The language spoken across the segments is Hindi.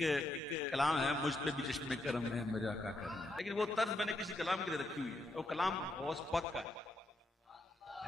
एक कलाम है मुझ पे भी चश्मे करम है मेरे आका करम है। लेकिन वो तर्ज मैंने किसी कलाम के लिए रखी हुई है। वो कलाम गौस पक का है।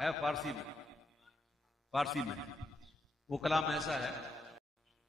है फारसी में। फारसी में। वो कलाम ऐसा है।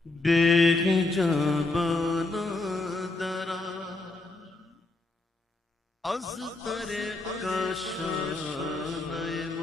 बेजबाना दरा az tare बेजबाना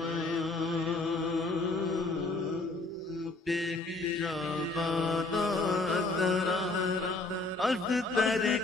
az tare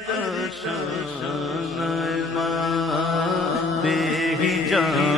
बेजबाना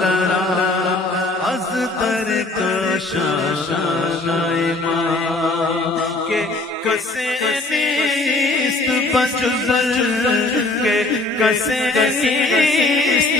दरा az tare के कसे नीस्त के कसे नीस्त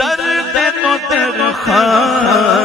दर्द तो दर खाने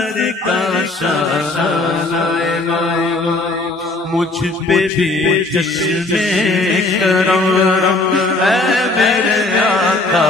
अस दर का शानाए मुझ पे भी जश्न करो ऐ मेरे आका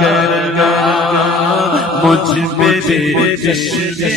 करगा मुझ पे भी जश्न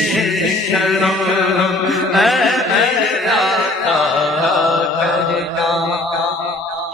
करो ऐ मेरे आका करगा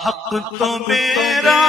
हक तो मेरा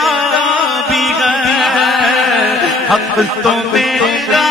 भी है, हक तो मेरा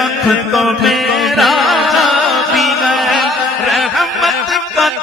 हक तो मेरा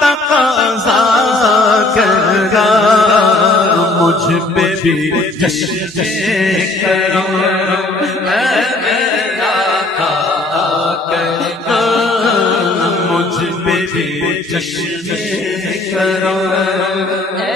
तकाजा करगा मुझ पे भी जश्न करो मुझ पे भी जश्न करो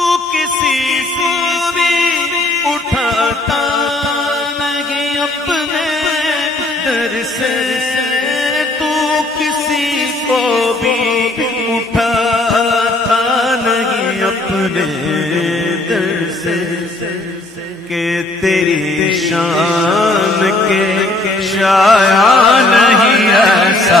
के तेरी शान के शाया नहीं ऐसा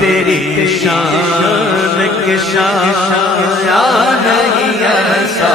तेरी शान के शाया नहीं ऐसा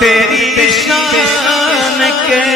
तेरी शान के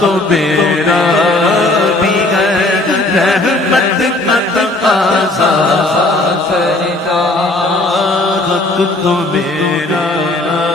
तो मेरा करगा हक तो मेरा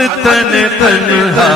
शफाअत तन तनहा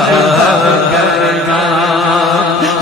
करना।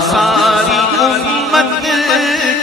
सारी उम्मत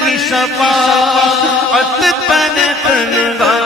की शफाअत तन तनहा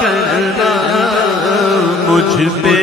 करना। मुझ पे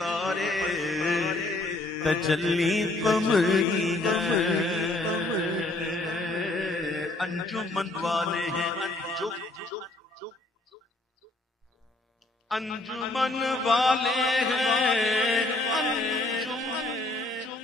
तारे अंजुमन वाले हैं। अंजुम अंजुमन वाले हैं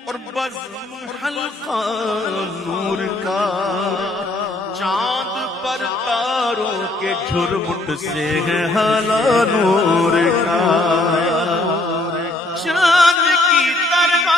और बस हल्का नूर झुरमुट से है हाला नूर का। चाँद की तरह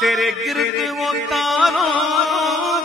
तेरे गिर्द वो तारों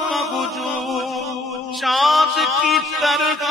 का हुजूम चाँद की तरह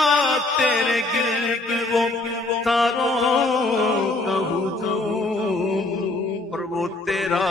तेरे गिर्द वो तारों का हुजूम और वो तेरा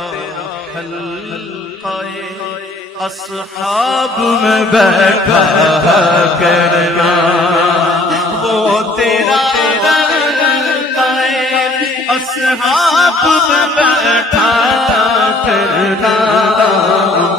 हल्काए असहाब में बैठा करना। वो तेरा असहाब में बैठा करना।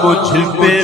मुझ पे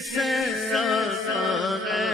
आता है।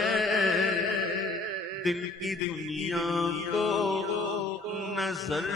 दिल की दुनिया को नज़र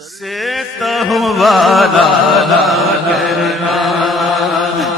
से तहवारा करना।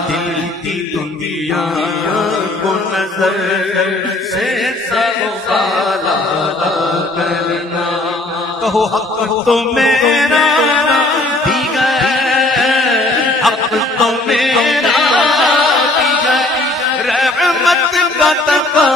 दिल की दुनिया को नज़र से तहवारा करना। कहो हक तो मेरा का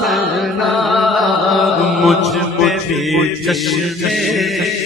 करना मुझ पे भी जश्न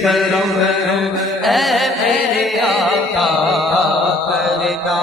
करो ऐ मेरे आका करना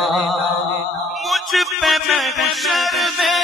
मुझ पे महशर में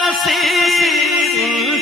नसीब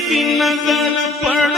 की नज़र पड़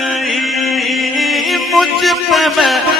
गई मुझ पे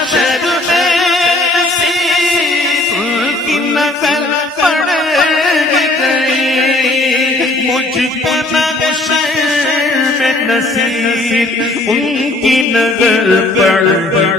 नसीब उनकी नज़र पड़ गई,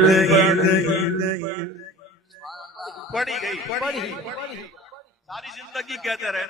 पड़ी गई। पड़ी सारी ज़िंदगी कहते रहे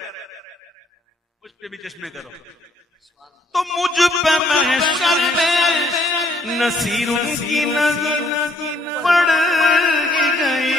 पे भी चश्मे करो। तो मुझ पे महशर में नसीरों की नज़र पड़ गई।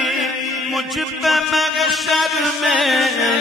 मुझ पे में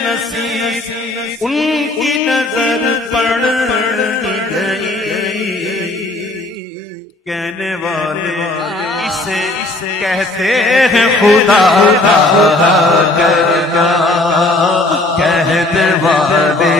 नसीर उनकी नज़र पड़ कहते हैं खुदा करना कहने वाले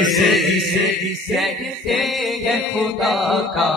इसे इसे कहते हैं खुदा का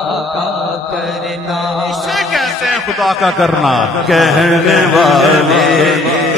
करना। इसे कहते हैं खुदा का करना। कहने वाले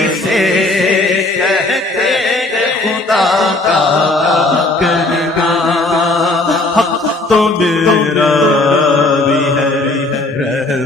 इसे कहते हैं खुदा का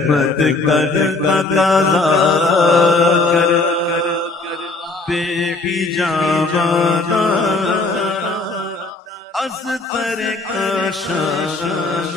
रहमत कर कर बेबी जावाना। अजतर का शान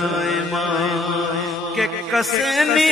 के कसनी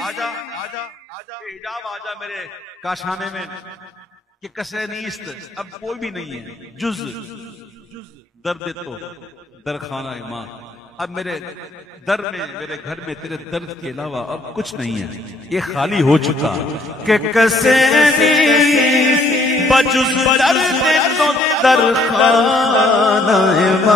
आजा आजा आजा। हिजाब आजा मेरे काशाने में। कि कसे नीस्त अब कोई भी नहीं है। जुज। दर्द तो। दर खाना माँ अब मेरे दर में, मेरे घर में तेरे दर्द के अलावा अब कुछ नहीं है। ये खाली हो चुका। कि कसे तो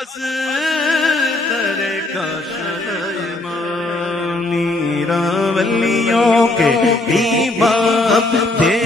अज दरे का इमाम दे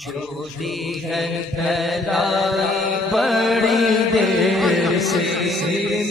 जो है फैलाई बड़ी देर से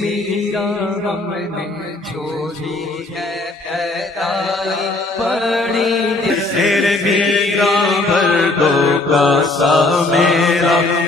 मीरा हमने छोटी है फैलाई बड़ी देर मीरा भर दो का सा मेरा।